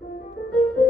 Música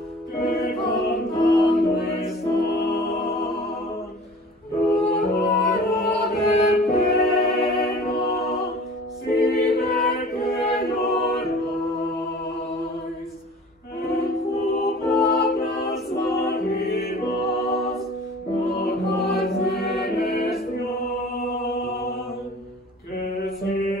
Amen.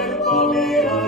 cuerpo mío.